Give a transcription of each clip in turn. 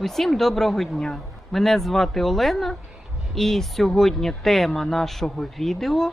Усім доброго дня! Мене звати Олена, і сьогодні тема нашого відео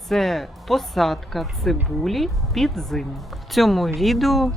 це посадка цибулі під зиму. В цьому відео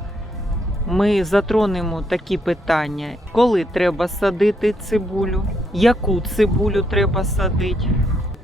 ми затронемо такі питання: коли треба садити цибулю, яку цибулю треба садити,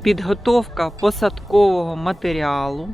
підготовка посадкового матеріалу,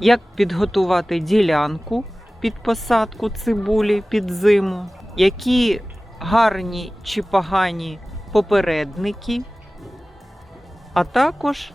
як підготувати ділянку під посадку цибулі під зиму, які гарні чи погані попередники, а також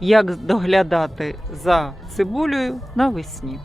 як доглядати за цибулею навесні.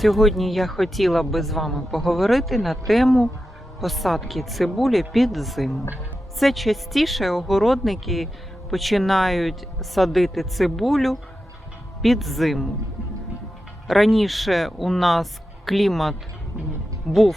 Сьогодні я хотіла би з вами поговорити на тему посадки цибулі під зиму. Все частіше огородники починають садити цибулю під зиму. Раніше у нас клімат був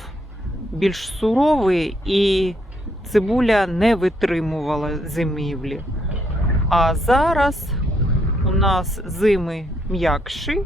більш суровий і цибуля не витримувала зимівлі. А зараз у нас зими м'якші,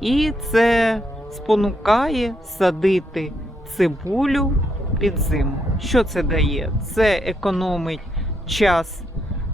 і це спонукає садити цибулю під зиму. Що це дає? Це економить час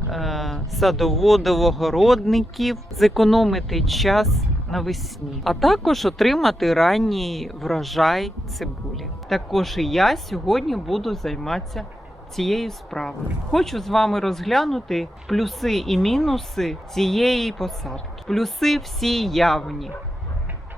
е, садоводів, огородників, зекономити час навесні, а також отримати ранній врожай цибулі. Також і я сьогодні буду займатися цією справою. Хочу з вами розглянути плюси і мінуси цієї посадки. Плюси всі явні.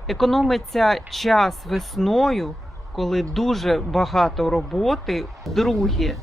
Економиться час весною, коли дуже багато роботи. Друге,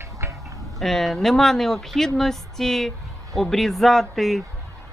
е, нема необхідності обрізати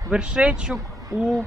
вершечок у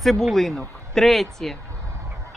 цибулинок. Третє,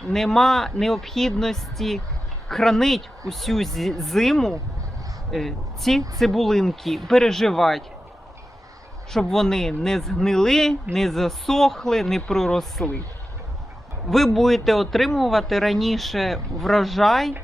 нема необхідності хранити усю зиму е, ці цибулинки, переживати, щоб вони не згнили, не засохли, не проросли. Ви будете отримувати раніше врожай,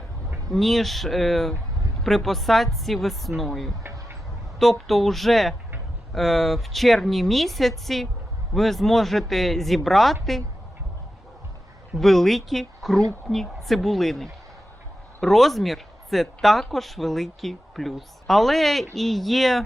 ніж е, при посадці весною. Тобто, вже е, в червні місяці ви зможете зібрати великі крупні цибулини. Розмір це також великий плюс. Але і є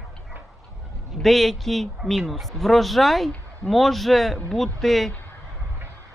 деякий мінус. Врожай може бути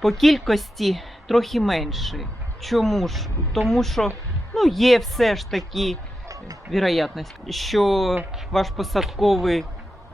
по кількості трохи менший. Чому ж? Тому що ну, є все ж таки вірогідність, що ваш посадковий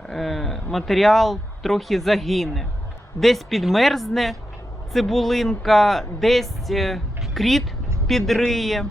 е, матеріал трохи загине. Десь підмерзне цибулинка, десь е, кріт підриє.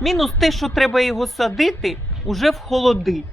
Мінус те, що треба його садити уже в холоди.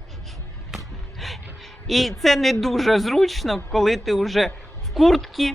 І це не дуже зручно, коли ти вже в куртці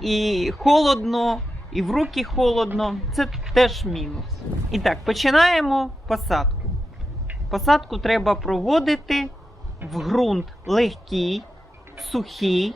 і холодно, і в руки холодно. Це теж мінус. І так, починаємо посадку. Посадку треба проводити в ґрунт легкий, сухий,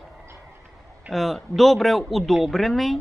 е, добре удобрений.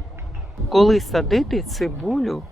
Коли садити цибулю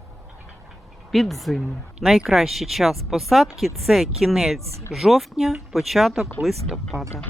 під зиму. Найкращий час посадки це кінець жовтня, початок листопада.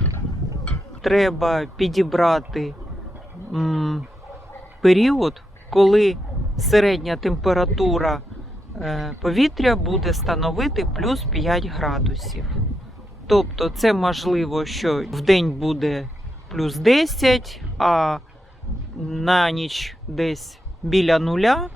Треба підібрати м, період, коли середня температура е, повітря буде становити плюс 5 градусів. Тобто це можливо, що в день буде плюс 10, а на ніч десь біля нуля,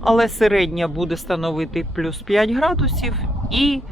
але середня буде становити плюс 5 градусів, і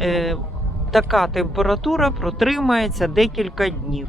е, така температура протримається декілька днів.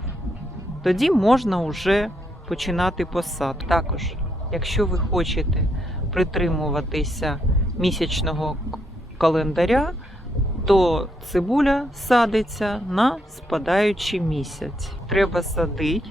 Тоді можна вже починати посад. Також, якщо ви хочете притримуватися місячного календаря, то цибуля садиться на спадаючий місяць. Треба садити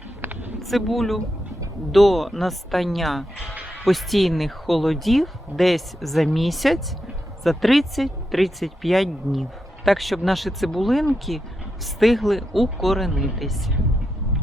цибулю до настання постійних холодів десь за місяць, за 30-35 днів. Так, щоб наші цибулинки встигли укоренитися,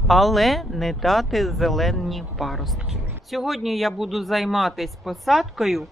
але не дати зелені паростки. Сьогодні я буду займатися посадкою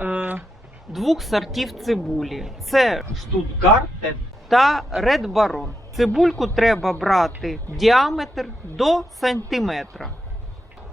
е, двох сортів цибулі: це Штутгартен та Ред Барон. Цибульку треба брати діаметр до сантиметра.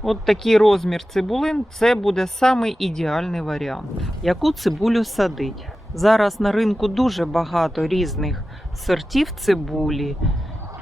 От такий розмір цибулин це буде самий ідеальний варіант. Яку цибулю садить? Зараз на ринку дуже багато різних сортів цибулі,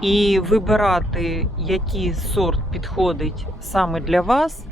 і вибирати, який сорт підходить саме для вас,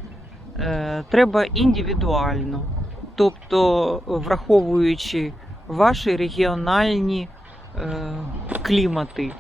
е, треба індивідуально. Тобто, враховуючи ваші регіональні е, клімати,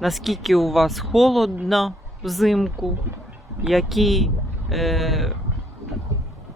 наскільки у вас холодно взимку, які е,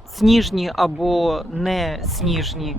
сніжні або не сніжні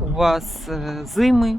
у вас е, зими.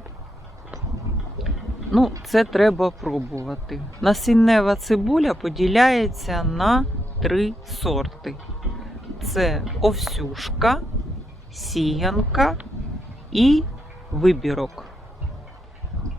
Ну, це треба пробувати. Насіннева цибуля поділяється на три сорти: це овсюшка, сіянка і вибірок.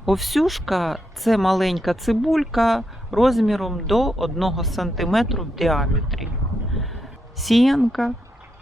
Овсюшка це маленька цибулька розміром до 1 см в діаметрі. Сіянка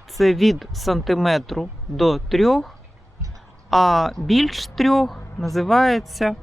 це від сантиметру до 3, а більш 3 називається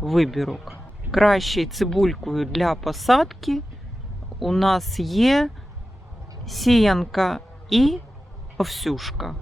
вибірок. Кращою цибулькою для посадки у нас є сіянка і овсюшка.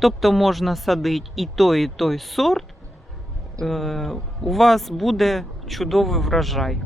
Тобто можна садити і той, і той сорт, Е, у вас буде чудовий врожай.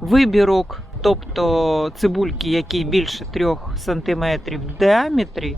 Вибірок, тобто цибульки, які більше 3 см в діаметрі,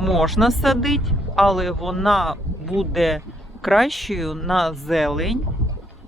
можна садити, але вона буде кращою на зелень,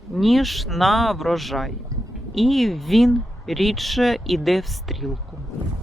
ніж на врожай. І він рідше йде в стрілку.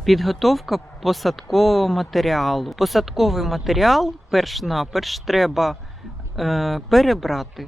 Підготовка посадкового матеріалу. Посадковий матеріал перш-наперш треба е, перебрати.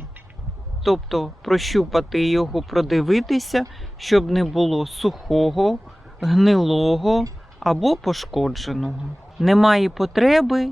Тобто прощупати його, продивитися, щоб не було сухого, гнилого або пошкодженого. Немає потреби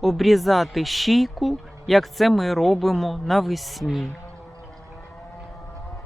обрізати щійку, як це ми робимо навесні.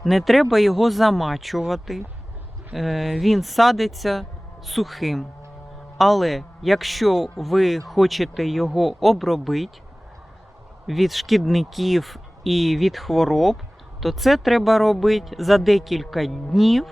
Не треба його замачувати, е, він садиться сухим. Але якщо ви хочете його обробити від шкідників і від хвороб, то це треба робити за декілька днів,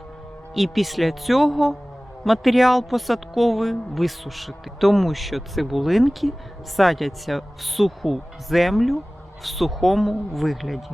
і після цього матеріал посадковий висушити, тому що цибулинки садяться в суху землю в сухому вигляді.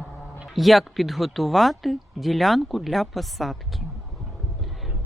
Як підготувати ділянку для посадки?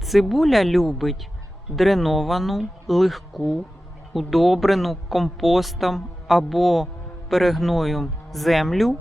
Цибуля любить дреновану, легку, удобрену компостом або перегноєм землю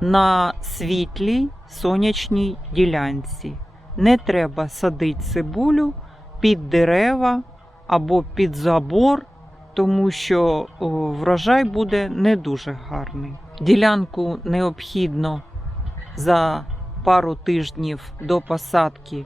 на світлій сонячній ділянці. Не треба садити цибулю під дерева або під забор, тому що врожай буде не дуже гарний. Ділянку необхідно за пару тижнів до посадки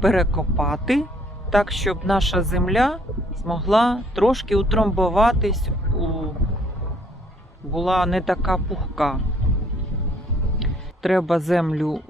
перекопати, так щоб наша земля змогла трошки утрамбуватись, була не така пухка. Треба землю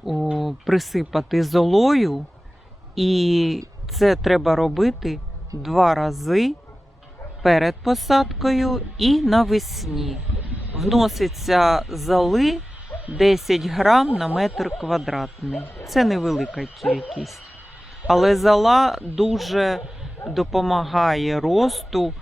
присипати золою, і це треба робити два рази перед посадкою і навесні. Вноситься золи 10 грам на метр квадратний. Це невелика кількість. Але зола дуже допомагає росту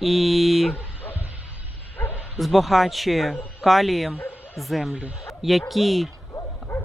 і збагачує калієм землю. Які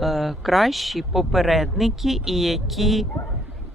е, кращі попередники і які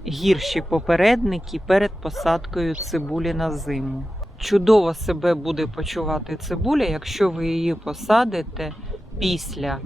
гірші попередники перед посадкою цибулі на зиму. Чудово себе буде почувати цибуля, якщо ви її посадите після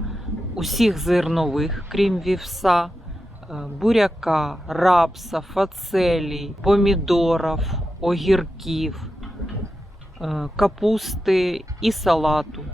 усіх зернових, крім вівса, буряка, рапса, фацелій, помідорів, огірків, е, капусти і салату.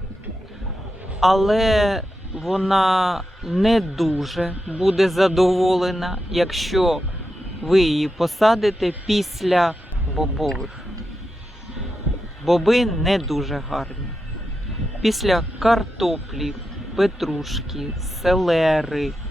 Але вона не дуже буде задоволена, якщо ви її посадите після бобових. Боби не дуже гарні. Після картоплі, петрушки, селери, е,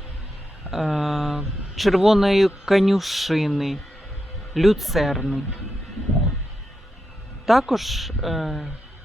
червоної конюшини, люцерни. Також е,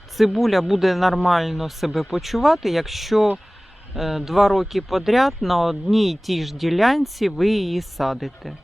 цибуля буде нормально себе почувати, якщо два роки подряд на одній тій ж ділянці ви її садите.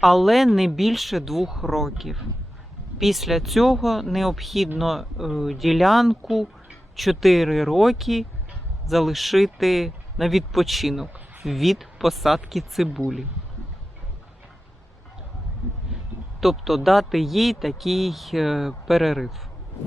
але не більше двох років. Після цього необхідно е, ділянку 4 роки залишити на відпочинок від посадки цибулі. Тобто дати їй такий е, перерив.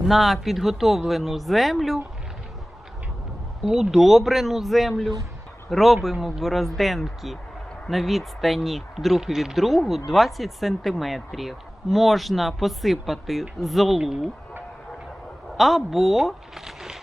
На підготовлену землю, удобрену землю робимо борозденки на відстані друг від другу 20 см. Можна посипати золу, або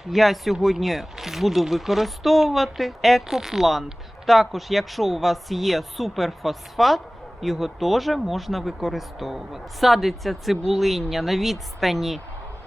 я сьогодні буду використовувати екоплант. Також, якщо у вас є суперфосфат, його теж можна використовувати. Садиться цибулиння на відстані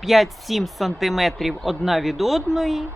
5-7 см одна від одної,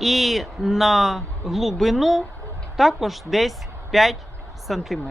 і на глибину також десь 5 см.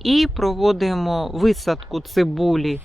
І проводимо висадку цибулі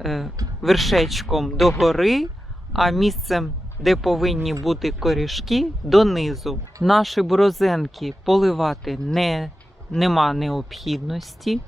е, вершечком догори, а місцем, де повинні бути корішки, донизу. Наші борозенки поливати не, нема необхідності.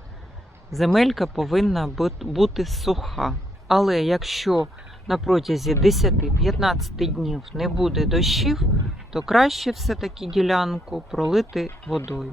Земелька повинна бути суха. Але якщо на протязі 10-15 днів не буде дощів, то краще все-таки ділянку пролити водою.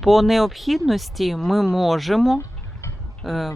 По необхідності ми можемо е,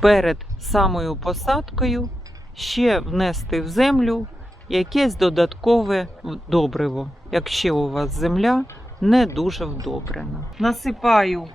перед самою посадкою ще внести в землю якесь додаткове добриво, якщо у вас земля не дуже вдобрена. Насипаю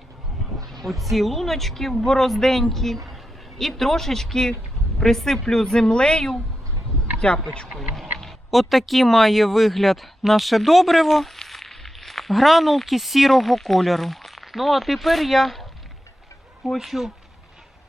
оці луночки в борозденькі і трошечки присиплю землею тяпочкою. От такий має вигляд наше добриво, гранулки сірого кольору. Ну, а тепер я хочу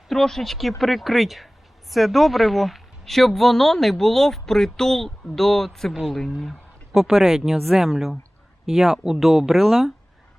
трошечки прикрити це добриво, щоб воно не було впритул до цибулиння. Попередньо землю я удобрила,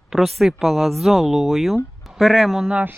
просипала золою. Беремо наш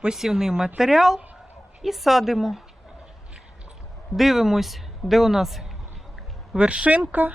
посівний матеріал і садимо. Дивимось, де у нас вершинка,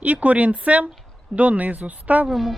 і корінцем донизу ставимо.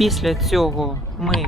Після цього ми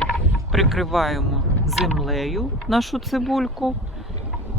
прикриваємо землею нашу цибульку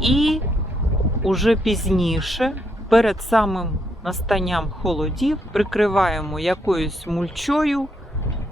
і уже пізніше, перед самим настанням холодів, прикриваємо якоюсь мульчою.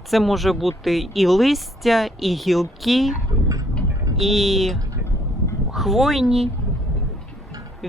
Це може бути і листя, і гілки, і хвойні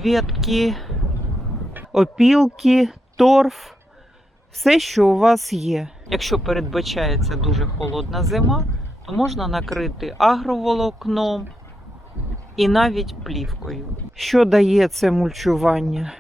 ветки, опілки, торф, все, що у вас є. Якщо передбачається дуже холодна зима, то можна накрити агроволокном і навіть плівкою. Що дає це мульчування?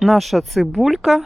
Наша цибулька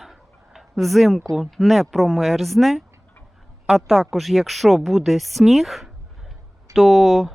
взимку не промерзне, а також, якщо буде сніг, то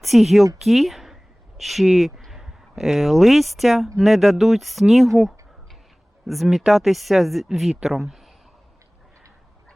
ці гілки чи е, листя не дадуть снігу змітатися з вітром.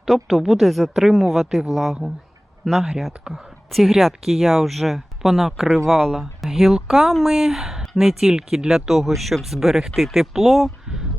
Тобто буде затримувати влагу на грядках. Ці грядки я вже понакривала гілками не тільки для того, щоб зберегти тепло,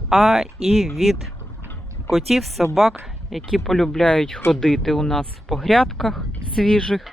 а і від котів, собак, які полюбляють ходити у нас по грядках свіжих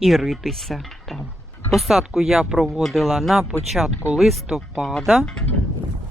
і ритися там. Посадку я проводила на початку листопада.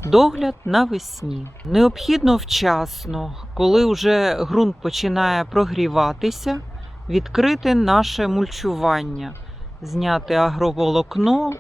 Догляд навесні. Необхідно вчасно, коли вже ґрунт починає прогріватися, відкрити наше мульчування, зняти агроволокно,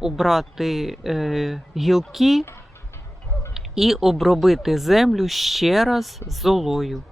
убрати е, гілки і обробити землю ще раз золою.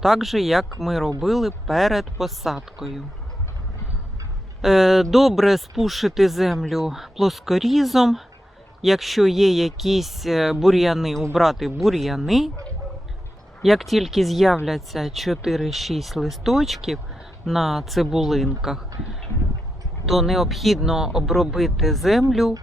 Так же, як ми робили перед посадкою. Е, Добре спушити землю плоскорізом. Якщо є якісь е, бур'яни, убрати бур'яни. Як тільки з'являться 4-6 листочків на цибулинках, то необхідно обробити землю,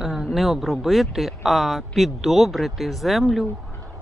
е, не обробити, а піддобрити землю,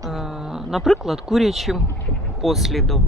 е, наприклад, курячим послідом.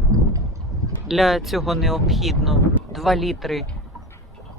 Для цього необхідно 2 літри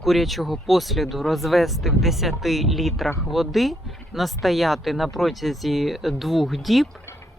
курячого посліду розвести в 10 літрах води, настояти на протязі двох діб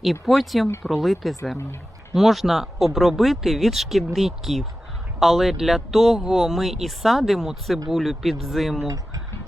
і потім пролити землю. Можна обробити від шкідників, але для того ми і садимо цибулю під зиму,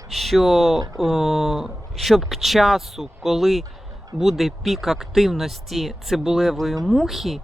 що, о, щоб к часу, коли буде пік активності цибулевої мухи,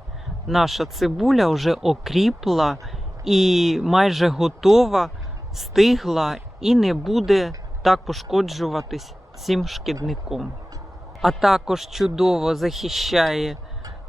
наша цибуля вже окріпла і майже готова, стигла і не буде так пошкоджуватись цим шкідником. А також чудово захищає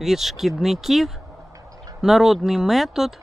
від шкідників народний метод.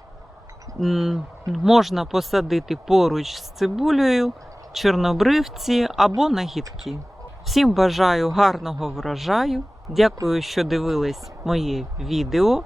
Можна посадити поруч з цибулею чорнобривці або нагідки. Всім бажаю гарного врожаю. Дякую, що дивились моє відео.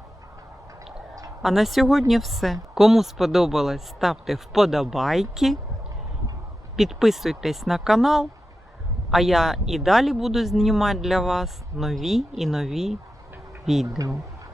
А на сьогодні все. Кому сподобалось, ставте вподобайки, підписуйтесь на канал, а я і далі буду знімати для вас нові і нові відео.